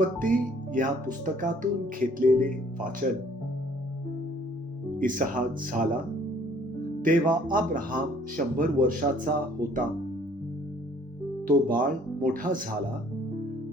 उत्पत्ती या पुस्तकातून घेतलेले वाचन. इसहाक झाला. तेव्हा अब्राहाम शंभर वर्षाचा होता. तो बाळ मोठा झाला.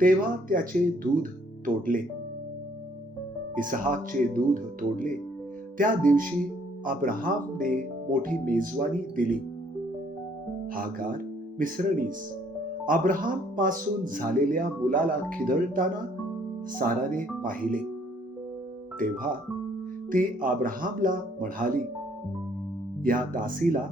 तेव्हा त्याचे दूध तोडले. इसहाकचे दूध तोडले. त्या दिवशी अब्राहामने मोठी मेजवानी दिली. हागार मिसरणीस अब्राहमपासून झालेल्या मुलाला खिदळताना साराने पाहिले. तेव्हा ती अब्राहामला म्हणाली या दासीला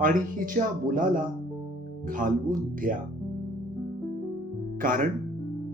आणि हिच्या मुलाला घालवून द्या. कारण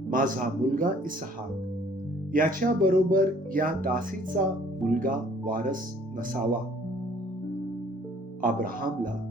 माझा मुलगा इसहाक याच्या बरोबर या दासीचा मुलगा वारस नसावा. अब्राहमला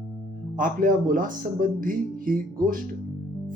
आपल्या मुलासंबंधी ही गोष्ट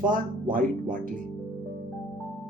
फार वाईट वाटली.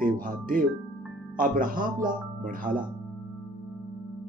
तेव्हा देव अब्राहामला म्हणाला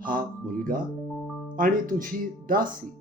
हा मुलगा आणि तुझी दासी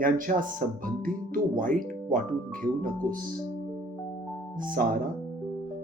यांच्या संबंधी तू वाईट वाटून घेऊ नकोस. सारा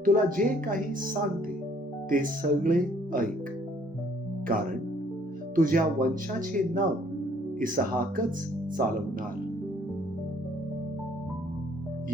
तुला जे काही सांगते ते सगळे ऐक. कारण तुझ्या वंशाचे नाव इसहाकच चालवणार.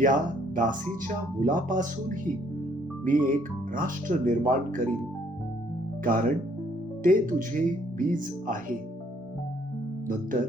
या दासीच्या मुलापासूनही मी एक राष्ट्र निर्माण करीन. कारण ते तुझे बीज आहे. नंतर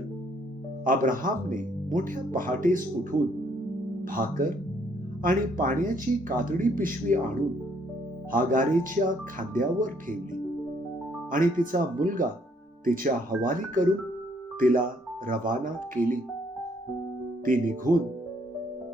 अब्राहामने मोठ्या पहाटेस उठून भाकर आणि पाण्याची कातडी पिशवी आणून हागारेच्या खांद्यावर ठेवली आणि तिचा मुलगा तिच्या हवाली करून तिला रवाना केली. ती निघून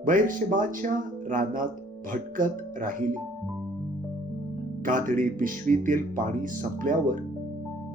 बैरशेबाच्या रानात भटकत राहिली. कातडी पिशवीतील पाणी संपल्यावर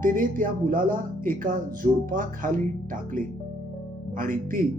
तिने त्या मुलाला एका झुडपाखाली टाकले आणि ती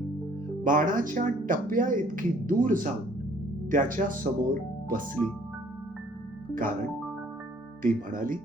बाणाच्या टप्प्या इतकी दूर जाऊन त्याच्यासमोर बसली. कारण ती म्हणाली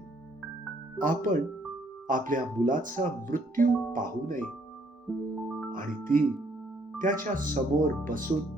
आपण आपल्या मुलाचा मृत्यू पाहू नये. आणि ती त्याच्यासमोर बसून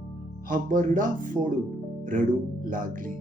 हंबरडा फोडून रडू लागली.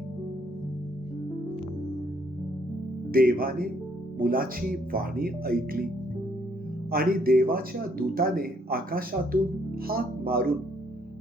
देवाने मुलाची वाणी ऐकली आणि देवाच्या दूताने आकाशातून हात मारून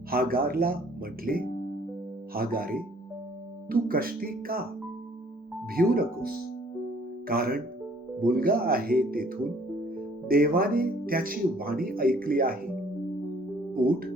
हागारला म्हटले हागारे तू कष्टी का? भिऊ नकोस. कारण मुलगा आहे तेथून. देवाने त्याची वाणी ऐकली आहे. उठ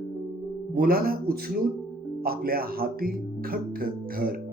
मुलाला उचलून आपल्या हाती घट्ट धर.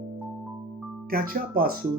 त्याच्यापासून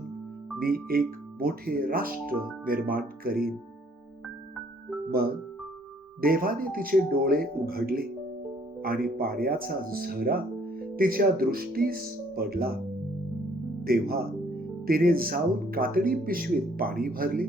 मी एक मोठे राष्ट्र निर्माण करीन. मग देवाने तिचे डोळे उघडले आणि पाण्याचा झरा तिच्या दृष्टीस पडला. तेव्हा तिने जाऊन कातडी पिशवीत पाणी भरले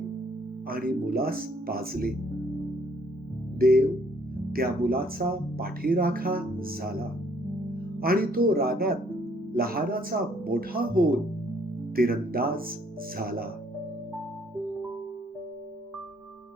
आणि मुलास पाजले. देव त्या मुलाचा पाठीराखा झाला. आणि तो रानात लहानाचा मोठा होऊन तिरंदाज झाला.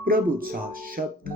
प्रभूचा शब्द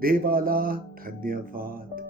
देवाला धन्यवाद.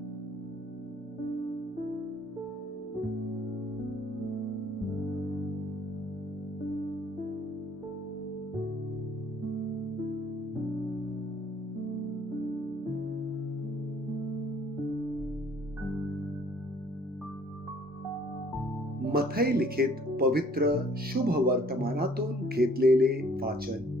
मथई लिखित पवित्र शुभ वर्तमानातून घेतलेले वाचन.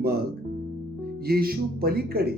मग येशू पलीकडे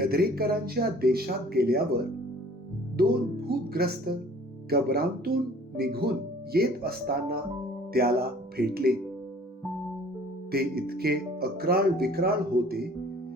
गदरेकरांच्या देशात गेल्यावर दोन भूतग्रस्त गबरांतून निघून येत असताना त्याला भेटले. ते इतके अक्राळ विक्राळ होते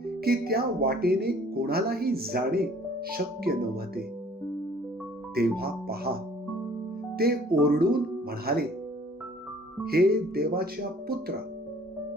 की त्या वाटेने कोणालाही जाणे शक्य नव्हते. तेव्हा पहा ते ओरडून म्हणाले हे देवाच्या पुत्र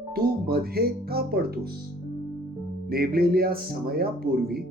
तू मध्ये का पडतोस? नेमलेल्या समयापूर्वी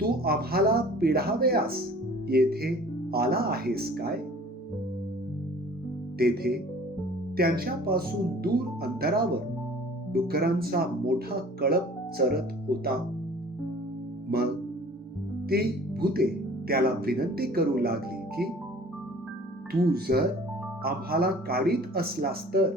तू आम्हाला पिढावयास येथे आला आहेस काय? तेथे त्यांच्यापासून दूर अंतरावर डुकरांचा मोठा कळप चरत होता. मग ती भूते त्याला विनंती करू लागली की तू जर आम्हाला काढीत असलास तर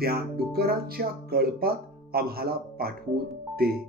त्या डुकराच्या कळपात आम्हाला पाठवून दे.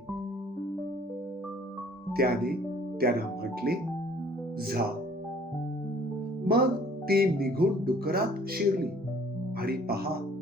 त्याने त्यांना म्हटले जा. मग ती निघून डुकरात शिरली आणि पहा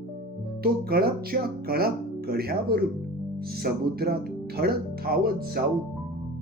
तो कळपच्या कळप कढ्यावरून समुद्रात थडक थावत जाऊन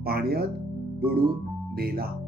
पाण्यात बुडून नेला.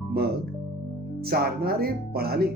मग चारणारे पळाले.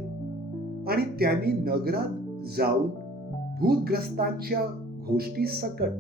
आणि त्यांनी नगरात जाऊन भूतग्रस्तांच्या गोष्टी सकट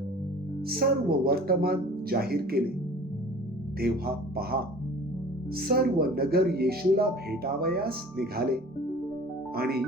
सर्व वर्तमान जाहीर केले. तेव्हा पहा सर्व नगर येशूला भेटावयास निघाले. आणि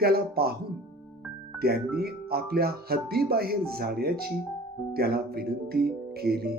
त्याला पाहून त्यांनी आपल्या हद्दीबाहेर जाण्याची त्याला विनंती केली.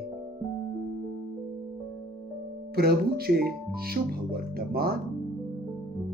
प्रभूचे शुभ वर्तमान